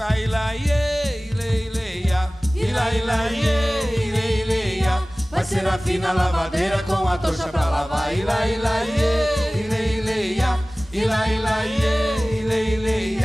Ila, ila, iê, ile, ileia. Ila, ila, iê, ile. Vai ser a fina lavadeira com a tocha pra lavar. Ila, ila, iê, ile, ileia. Ila, ila, iê, ile.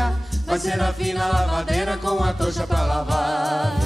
Vai ser a fina lavadeira com a tocha pra lavar.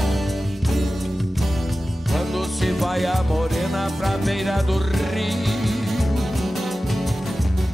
Quando se vai a morena pra beira do rio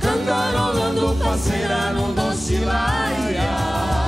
Cantarolando faceira no doce laia um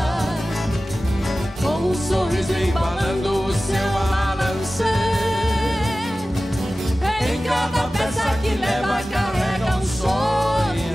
sorriso embalando o seu balancê Em cada peça que leva carrega um sonho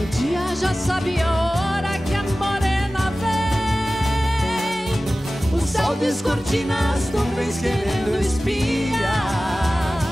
O dia já sabe a hora que a morena vem. O céu descortina as nuvens querendo espiar.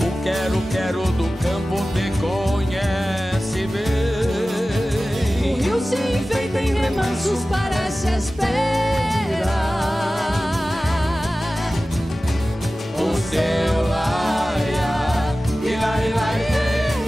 O quero, quero rio se enfeita em remansos, parece esperar. o seu laia. Ila, ila, iê,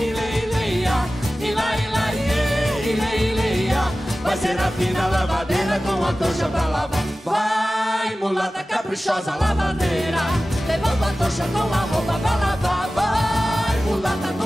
ile, ileia. Ila, ila, iê, ile, ileia. Vai ser a fina lavadeira com a tocha pra lavar. Vai, mulata caprichosa lavadeira. Levanta a tocha com a roupa pra lavar. Vai, mulata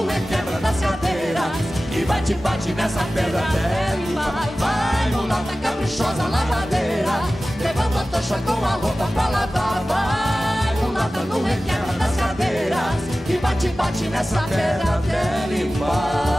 bate, bate nessa pedra até limpar. Vai, mulata caprichosa lavadeira. Levanta a tocha com a roupa pra lavar. Vai, mulata no requebra das cadeiras. E bate, bate nessa pedra até limpar.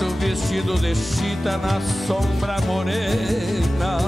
O vestido de chita na sombra morena.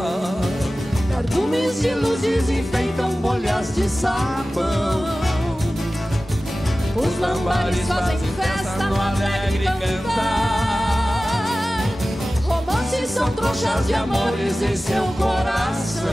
Cardumes de luzes enfeitam bolhas de sabão. Os lambares fazem festa no alegre cantar. Romances são trouxas de amores em seu coração.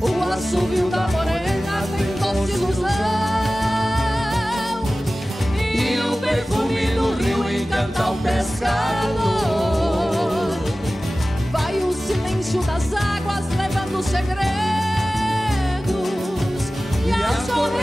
O assovio da morena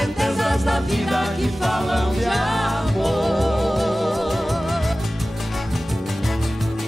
correntezas da vida que falam de amor.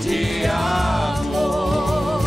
De amor.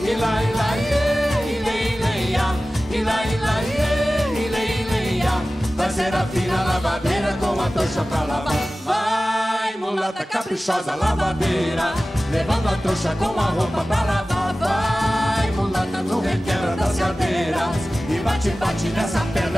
Ila, ila, iê, ile, ileia. Ila, ila, iê, ile, ileia. Vai ser a fina lavadeira com a tocha pra lavar. Vai, mulata caprichosa lavadeira. Levando a trouxa com a roupa pra lavar. Vai, mulata no requebra das cadeiras. E bate, bate nessa pedra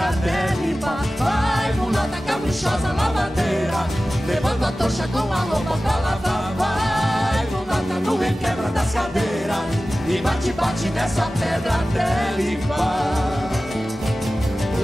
a trouxa com a roupa pra lavar. Vai, mulata no requebra das cadeiras. E bate, bate nessa pedra até limpar.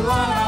Lá,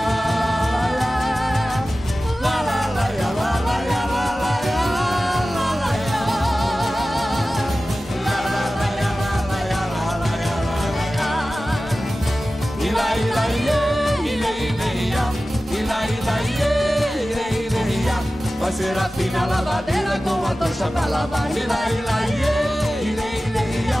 Vai ser a fina lavadeira com a tocha pra lavar. Ila ila ye, ile ile ya.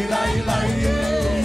Ila ila ye,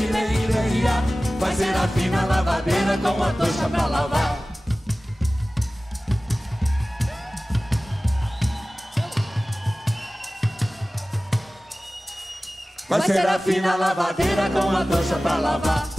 ile ile ya. Vai ser a fina lavadeira com a tocha pra lavar. Vai ser a fina lavadeira com a tocha pra lavar.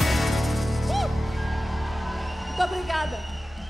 Muito obrigada.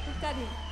Muito carinho.